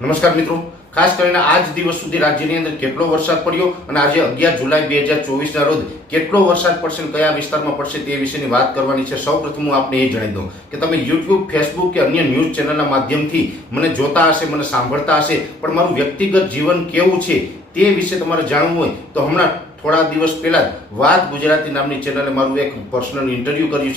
નમસ્કાર મિત્રો. ખાસ કરીને આજ દિવસ સુધી રાજ્યની અંદર કેટલો વરસાદ પડ્યો અને આજે અગિયાર જુલાઈ બે હજાર ચોવીસના રોજ કેટલો વરસાદ પડશે કયા વિસ્તારમાં પડશે તે વિશેની વાત કરવાની છે. સૌ પ્રથમ હું આપને એ જણાવી દઉં કે તમે યુટ્યુબ ફેસબુક કે અન્ય ન્યૂઝ ચેનલના માધ્યમથી મને જોતા હશે, મને સાંભળતા હશે, પણ મારું વ્યક્તિગત જીવન કેવું છે તે વિશે તમારે જાણવું હોય તો હમણાં થોડા દિવસ પહેલા જ વાત ગુજરાતી નામની ચેનલે મારું એક પર્સનલ ઇન્ટરવ્યૂ કર્યું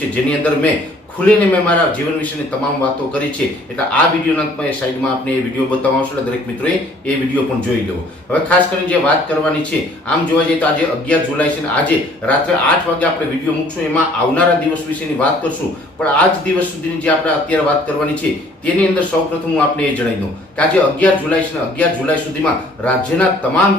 છે. જેની અંદર મેં ખુલીને મેં મારા જીવન વિશેની તમામ વાતો કરી છે. એટલે આ વિડીયોના અંતમાં એ સાઈડમાં આપણે એ વીડિયો બતાવવા આવશે એટલે દરેક મિત્રોએ એ વીડિયો પણ જોઈ લેવો. હવે ખાસ કરીને જે વાત કરવાની છે, આમ જોવા જઈએ તો આજે અગિયાર જુલાઈ છે અને આજે રાત્રે આઠ વાગે આપણે વીડિયો મૂકશું. એમાં આવનારા દિવસ વિશેની વાત કરશું. પણ આજ દિવસ સુધીની જે આપણે અત્યારે વાત કરવાની છે, તેની અંદર સૌપ્રથમ હું આપને એ જણાવી દઉં કે આજે અગિયાર જુલાઈ છે અગિયાર જુલાઈ સુધીમાં રાજ્યના તમામ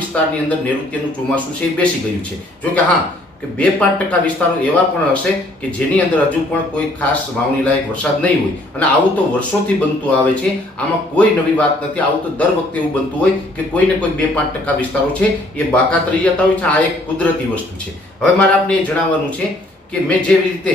વિસ્તારની અંદર નૈઋત્યનું ચોમાસું છે એ બેસી ગયું છે. જો કે હા કે બે પાંચ ટકા વિસ્તારો એવા પણ હશે કે જેની અંદર હજુ પણ કોઈ ખાસ વાવણી લાયક વરસાદ નહીં હોય. અને આવું તો વર્ષોથી બનતું આવે છે. આમાં કોઈ નવી વાત નથી. આવું તો દર વખતે એવું બનતું હોય કે કોઈને કોઈ બે પાંચ ટકા વિસ્તારો છે, એ બાકાત રહી જતા હોય છે. આ એક કુદરતી વસ્તુ છે. હવે મારે આપને એ જણાવવાનું છે કે મેં જેવી રીતે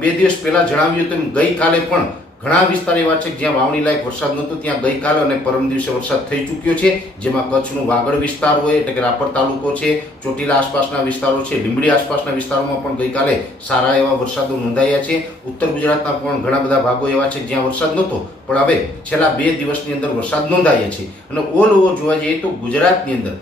બે દિવસ પહેલા જણાવ્યું હતું એમ ગઈકાલે પણ ઘણા વિસ્તાર એવા છે જ્યાં વાવણી લાયક વરસાદ નહોતો, ત્યાં ગઈકાલે અને પરમ દિવસે વરસાદ થઈ ચૂક્યો છે, જેમાં કચ્છનું વાગડ વિસ્તાર હોય એટલે કે રાપર તાલુકો છે, ચોટીલા આસપાસના વિસ્તારો છે, લીંબડી આસપાસના વિસ્તારોમાં પણ ગઈકાલે સારા એવા વરસાદો નોંધાયા છે. ઉત્તર ગુજરાતના પણ ઘણા બધા ભાગો એવા છે જ્યાં વરસાદ નહોતો, પણ હવે છેલ્લા બે દિવસની અંદર વરસાદ નોંધાયા છે. અને ઓલ ઓવર જોવા જઈએ તો ગુજરાતની અંદર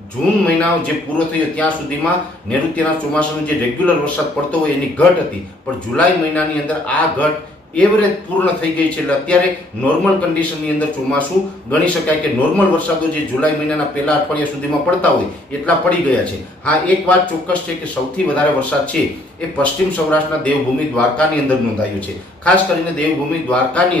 જૂન મહિનાઓ જે પૂરો થયો, ત્યાં સુધીમાં નૈઋત્યના ચોમાસાનો જે રેગ્યુલર વરસાદ પડતો હોય એની ઘટ હતી. પણ જુલાઈ મહિનાની અંદર આ ઘટ એવરેજ પૂર્ણ થઈ ગઈ છે એટલે અત્યારે નોર્મલ કન્ડિશનની અંદર ચોમાસું ગણી શકાય કે નોર્મલ વરસાદો જે જુલાઈ મહિનાના પહેલા અઠવાડિયા સુધીમાં પડતા હોય એટલા પડી ગયા છે. હા, એક વાત ચોક્કસ છે કે સૌથી વધારે વરસાદ છે એ પશ્ચિમ સૌરાષ્ટ્રના દેવભૂમિ દ્વારકાની અંદર નોંધાયો છે. ખાસ કરીને દેવભૂમિ દ્વારકાની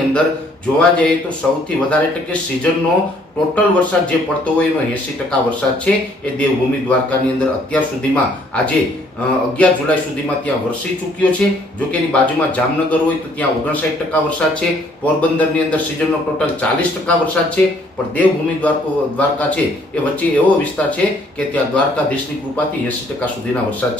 અંદર જોવા જઈએ તો સૌથી વધારે એટલે કે સિઝનનો ટોટલ વરસાદ જે પડતો હોય એનો એંસી ટકા વરસાદ છે. એ દેવભૂમિ દ્વારકાની અંદર અત્યાર સુધીમાં, આજે અગિયાર જુલાઈ સુધીમાં ત્યાં વરસી ચૂક્યો છે. જો કે એની બાજુમાં જામનગર હોય તો ત્યાં ઓગણસાઠ ટકા વરસાદ છે. પોરબંદરની અંદર સિઝનનો ટોટલ ચાલીસ ટકા વરસાદ છે. પણ દેવભૂમિ દ્વારકો, દ્વારકા છે એ વચ્ચે એવો વિસ્તાર છે કે ત્યાં દ્વારકાધીશની કૃપાથી એંસી ટકા સુધીના વરસાદ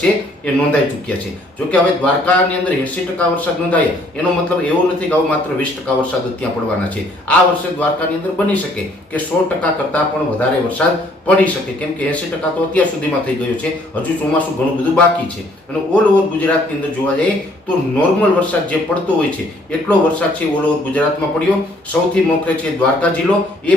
છે એ નોંધાઈ ચૂક્યા છે. જો કે હવે દ્વારકાની અંદર એંસી ટકા વરસાદ નોંધાય, એનો મતલબ એવો નથી કે હવે માત્ર વીસ ટકા વરસાદ ત્યાં પડવાના છે. આ વર્ષે દ્વારકાની અંદર બની શકે કે સો ટકા કરતાં પણ વધારે વરસાદ પડી શકે. કેમ કે એંસી ટકા તો અત્યાર સુધીમાં થઈ ગયો છે. હજુ ચોમાસું ઘણું બધું બાકી છે. અને ઓલ ઓવર ગુજરાતની અંદર જોવા જઈએ તો નોર્મલ વરસાદ જે પડતો હોય છે, એટલો વરસાદ છે ઓલ ઓવર ગુજરાતમાં પડ્યો. સૌથી મોખરે છે દ્વારકા જિલ્લો, એ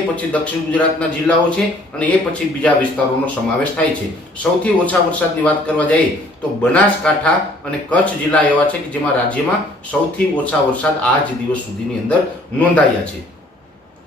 પછી દક્ષિણ ગુજરાતના જિલ્લાઓ છે અને એ પછી બીજા વિસ્તારોનો સમાવેશ થાય છે. સૌથી ઓછા વરસાદની વાત કરવા જઈએ તો બનાસકાંઠા અને કચ્છ જિલ્લા એવા છે કે જેમાં રાજ્યમાં સૌથી ઓછા વરસાદ આ જ દિવસ સુધીની અંદર નોંધાયા છે.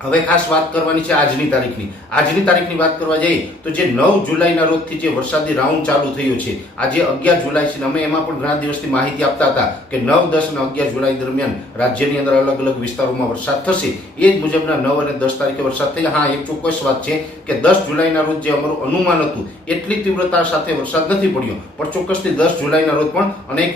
હવે ખાસ વાત કરવાની છે આજની તારીખની. આજની તારીખની વાત કરવા જઈએ તો જે નવ જુલાઈના રોજથી જે વરસાદી રાઉન્ડ ચાલુ થયો છે, આજે અગિયાર જુલાઈ છે અમે એમાં પણ ઘણા દિવસથી માહિતી આપતા હતા કે નવ, દસ અને અગિયાર જુલાઈ દરમિયાન રાજ્યની અંદર અલગ અલગ વિસ્તારોમાં વરસાદ થશે. એ જ મુજબના નવ અને દસ તારીખે વરસાદ થઈ હા, એક ચોક્કસ વાત છે કે દસ જુલાઈના રોજ જે અમારું અનુમાન હતું, એટલી તીવ્રતા સાથે વરસાદ નથી પડ્યો. પણ ચોક્કસથી દસ જુલાઈના રોજ પણ અનેક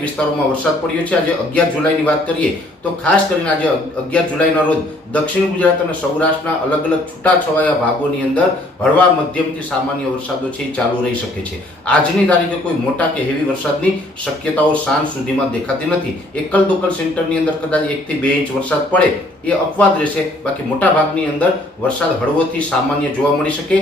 વિસ્તારોમાં વરસાદ પડ્યો છે. આજે અગિયાર જુલાઈની વાત કરીએ તો ખાસ કરીને આજે અગિયાર જુલાઈના રોજ દક્ષિણ ગુજરાત અને સૌરાષ્ટ્રના અલગ અલગ છૂટાછવાયા ભાગોની અંદર હળવા મધ્યમથી સામાન્ય વરસાદો છે એ ચાલુ રહી શકે છે. આજની તારીખે કોઈ મોટા કે હેવી વરસાદની શક્યતાઓ સાંજ સુધીમાં દેખાતી નથી. એકલ દોકલ સેન્ટરની અંદર કદાચ એકથી બે ઇંચ વરસાદ પડે એ અપવાદ રહેશે. બાકી મોટા ભાગની અંદર વરસાદ હળવોથી સામાન્ય જોવા મળી શકે.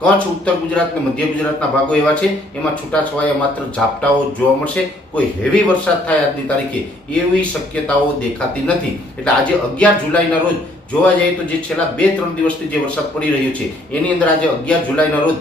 કચ્છ, ઉત્તર ગુજરાત અને મધ્ય ગુજરાતના ભાગો એવા છે, એમાં છૂટાછવાયા માત્ર ઝાપટાઓ જોવા મળશે. કોઈ હેવી વરસાદ થાય આજની તારીખે એવી શક્યતાઓ દેખાતી નથી. એટલે આજે અગિયાર જુલાઈના રોજ જોવા જઈએ તો જે છેલ્લા બે ત્રણ દિવસથી જે વરસાદ પડી રહ્યો છે, એની અંદર આજે અગિયાર જુલાઈના રોજ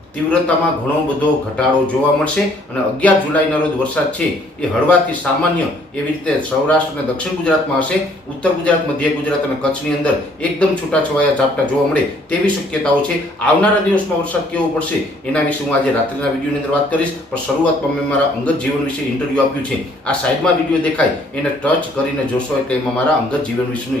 તીવ્રતામાં ઘણો બધો ઘટાડો જોવા મળશે અને અગિયાર જુલાઈના રોજ વરસાદ છે એ હળવાથી સામાન્ય એવી રીતે સૌરાષ્ટ્ર અને દક્ષિણ ગુજરાતમાં હશે, ઉત્તર ગુજરાત, મધ્ય ગુજરાત અને કચ્છની અંદર એકદમ છૂટાછવાયા ઝાપટા જોવા મળે તેવી શક્યતાઓ છે. આવનારા દિવસમાં વરસાદ કેવો પડશે એના વિશે હું આજે રાત્રિના વિડીયોની અંદર વાત કરીશ. પણ શરૂઆતમાં મેં મારા અંગત જીવન વિશે ઇન્ટરવ્યૂ આપ્યું છે. આ સાઈડમાં વીડિયો દેખાય, એને ટચ કરીને જોશો એટલે એમાં મારા અંગત જીવન વિશેનું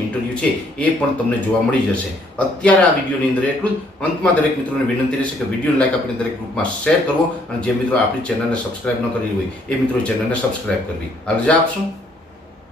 ઇન્ટરવ્યૂ છે એ પણ તમને જોવા મળી જશે. અત્યારે આ વિડીયોની અંદર એટલું જ. અંતમાં દરેક મિત્રોને વિનંતી રહેશે કે વીડિયો લાઈક આપણે દરેક ગ્રુપમાં શેર કરવો અને જે મિત્રો આપણી ચેનલને સબસ્ક્રાઈબ ન કરેલી હોય એ મિત્રો ચેનલને સબસ્ક્રાઈબ કરવી. અરજા આપશું.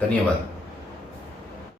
ધન્યવાદ.